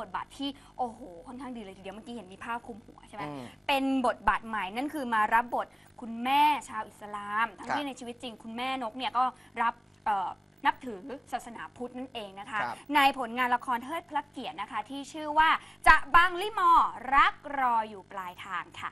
บทบาทที่โอ้โหค่อนข้างดีเลยทีเดียวเมื่อกี้เห็นมีผ้าคลุมหัวใช่ไหมอืมเป็นบทบาทใหม่นั่นคือมารับบทคุณแม่ชาวอิสลาม ทั้งครับที่ในชีวิตจริงคุณแม่นกเนี่ยก็รับเอ่อนับถือศาสนาพุทธนั่นเองนะคะ ครับ ในผลงานละครเทิดพระเกียรตินะคะ ที่ชื่อว่าจะบังลิมอรักรออยู่ปลายทางค่ะ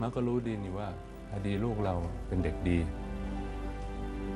มักก็รู้ดีนี่ว่าอดีลูกเราเป็นเด็กดี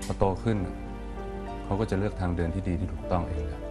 พอโตขึ้นน่ะเขาก็จะเลือกทางเดินที่ดีที่ถูกต้องเองครับ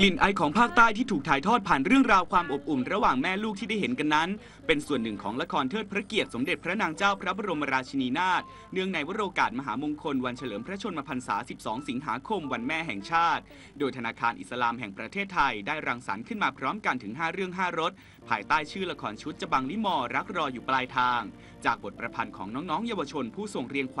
กลิ่นไอของภาคใต้ที่ถูกถ่ายทอดผ่านเรื่องราวความอบอุ่นระหว่างแม่ลูกที่ได้เห็นกันนั้น เป็นส่วนหนึ่งของละครเทิดพระเกียรติสมเด็จพระนางเจ้าพระบรมราชินีนาถเนื่องในวโรกาสมหามงคลวันเฉลิมพระชนมพรรษา 12 สิงหาคมวันแม่แห่งชาติ โดยธนาคารอิสลามแห่งประเทศไทยได้รังสรรค์ขึ้นมาพร้อมกันถึง 5 เรื่อง 5 รสภายใต้ชื่อละครชุดจะบังลิมอรักรออยู่ปลายทาง จากบทประพันธ์ของน้องๆ เยาวชน ผู้ส่งเรียงคว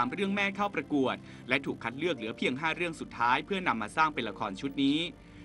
ามเรื่องแม่เข้าประกวด และถูกคัดเลือกเหลือเพียง 5 เรื่องสุดท้าย เพื่อนำมาสร้างเป็นละครชุดนี้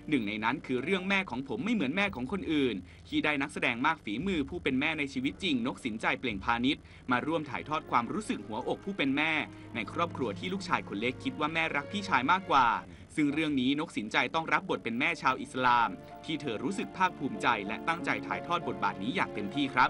หนึ่งในนั้นคือเรื่องแม่ของผมไม่เหมือนแม่ของคนอื่น ที่ได้นักแสดงมากฝีมือผู้เป็นแม่ในชีวิตจริง นกสินใจเปล่งพาณิชย์มาร่วมถ่ายทอดความรู้สึกหัวอกผู้เป็นแม่ ในครอบครัวที่ลูกชายคนเล็กคิดว่าแม่รักพี่ชายมากกว่า ซึ่งเรื่องนี้นกสินใจต้องรับบทเป็นแม่ชาวอิสลาม ที่เธอรู้สึกภาคภูมิใจ และตั้งใจถ่ายทอดบทบาทนี้อย่างเต็มที่ครับ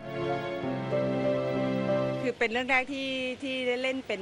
คือเป็นเรื่องแรกที่ที่ได้เล่นเป็น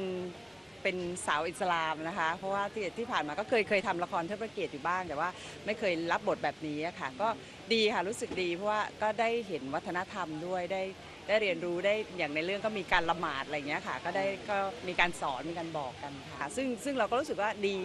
เป็นสาวอิสลามนะคะ เพราะว่าที่ที่ผ่านมาก็เคยเคยทำละครเทิดพระเกียรติอยู่บ้าง แต่ว่าไม่เคยรับบทแบบนี้อะค่ะ ก็ดีค่ะรู้สึกดีเพราะว่าก็ได้เห็นวัฒนธรรมด้วยได้ได้เรียนรู้ได้อย่างในเรื่องก็มีการละหมาดอะไรอย่างเงี้ยค่ะ ก็ได้ก็มีการสอนมีการบอกกันค่ะ ซึ่งซึ่งเราก็รู้สึกว่าดี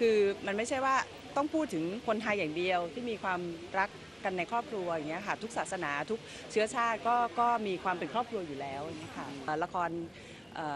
คือมันไม่ใช่ว่าต้องพูดถึงคนไทยอย่างเดียวที่มีความรักกันในครอบครัวอย่างเงี้ยค่ะ ทุกศาสนาทุกเชื้อชาติก็ก็มีความเป็นครอบครัวอยู่แล้วอย่างเงี้ยค่ะละคร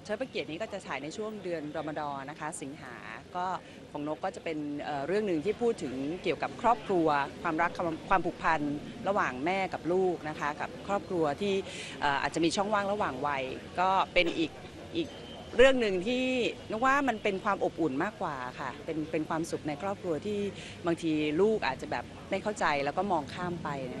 เชิดพระเกียรตินี้ก็จะฉายในช่วงเดือนรอมฎอนนะคะ สิงหาก็ของนกก็จะเป็นเเรื่องหนึ่งที่พูดถึงเกี่ยวกับครอบครัว ความรักความความผูกพันระหว่างแม่กับลูกนะคะกับครอบครัวที่เอ่อาจจะมีช่องว่างระหว่างวัย ก็เป็นอีกอีกเรื่องหนึ่งที่นึกว่ามันเป็นความอบอุ่นมากกว่าค่ะ เป็นเป็นความสุขในครอบครัวที่บางทีลูกอาจจะแบบไม่เข้าใจแล้วก็มองข้ามไปน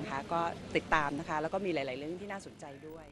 ะคะ ก็ติดตามนะคะ แล้วก็มีหลาย ๆ เรื่องที่น่าสนใจด้วย